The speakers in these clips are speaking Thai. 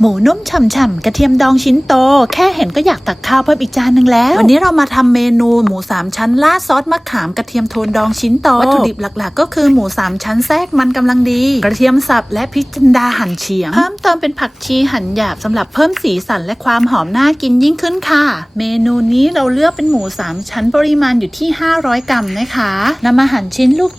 หมูนุ่มฉ่ำๆกระเทียมดองชิ้นโต แค่เห็นก็อยากตักข้าวเพิ่มอีกจานหนึ่งแล้ว วันนี้เรามาทำเมนูหมูสามชั้นราดซอสมะขามกระเทียมโทนดองชิ้นโตวัตถุดิบหลักๆ ก็คือหมูสามชั้นแทรกมันกำลังดี กระเทียมสับและพริกจินดาหั่นเฉียง เพิ่มเติมเป็นผักชีหั่นหยาบสำหรับเพิ่มสีสันและความหอมน่ากินยิ่งขึ้นค่ะ เมนูนี้เราเลือกเป็นหมูสามชั้นปริมาณอยู่ที่ 500 กรัมนะคะนำมาหั่นชิ้นลูก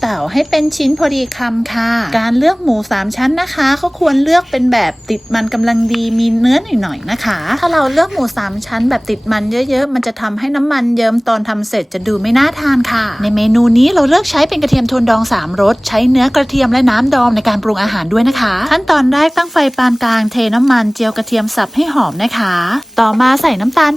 เต๋าให้เป็นชิ้นพอดีคำค่ะ การเลือกหมูสามชั้นนะคะเขาควรเลือกเป็นแบบติดมันกำลังดีมีเนื้อหน่อยๆนะคะ ถ้าเราเลือกหมูสามชั้นแบบติดมันเยอะๆ มันจะทำให้น้ำมันเยิ้มตอนทำเสร็จจะดูไม่น่าทานค่ะ ในเมนูนี้เราเลือกใช้เป็นกระเทียมโทนดอง3รสใช้เนื้อกระเทียมและน้ำดองในการปรุงอาหารด้วยนะคะ ขั้นตอนแรกตั้งไฟปานกลางเทน้ำมันเจียวกระเทียมสับให้หอมนะคะ ต่อมาใส่น้ำตาล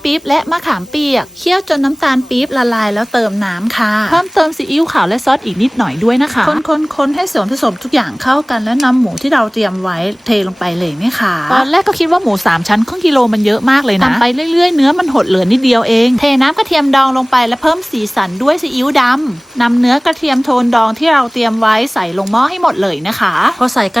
ปี๊บและมะขามเปียกเคี่ยวจนน้ำตาลปี๊บละลายแล้วเติมน้ำค่ะเพิ่มเติมซีอิ๊วขาวและซอสอีกนิดหน่อยด้วยนะคะ คนๆๆให้ส่วนผสมทุกอย่างเข้ากันแล้วนำหมูที่เราเตรียมไว้เทลงไปเลยนะคะตอนแรกก็คิดว่าหมูสามชั้นครึ่งกิโลมันเยอะมากเลยนะทำไปเรื่อยๆ เนื้อมันหดเหลือนิดเดียวเอง เทน้ำกระเทียมดองลงไปและเพิ่มสีสันด้วยซีอิ๊วดำนำเนื้อกระเทียมโทนดองที่เราเตรียมไว้ใส่ลงหม้อให้หมดเลยนะคะพอใส่กร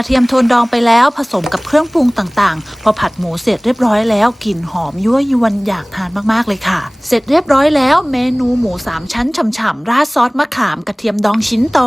ะเทียมโทนดองไปแล้วผสมกับเครื่องปรุงต่างๆ พอผัดหมูเสร็จเรียบร้อยแล้วกลิ่นหอมยั่วยวนอยากทานมากๆเลยค่ะ เสร็จเรียบร้อยแล้วเมนูหมูสามชั้นฉ่ำๆราดซอสมะขามกระเทียมดองชิ้นโต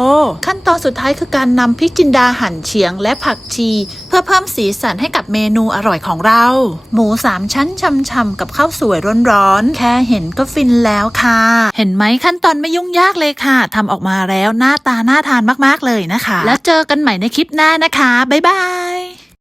ขั้นตอนสุดท้ายคือการนำพริกจินดาหั่นเฉียงและผักชี เพื่อเพิ่มสีสันให้กับเมนูอร่อยของเรา หมูสามชั้นฉ่ำๆกับข้าวสวยร้อนๆ แค่เห็นก็ฟินแล้วค่ะ เห็นไหมขั้นตอนไม่ยุ่งยากเลยค่ะทำออกมาแล้วหน้าตาน่าทานมากๆเลยนะคะ แล้วเจอกันใหม่ในคลิปหน้านะคะ บ๊ายบาย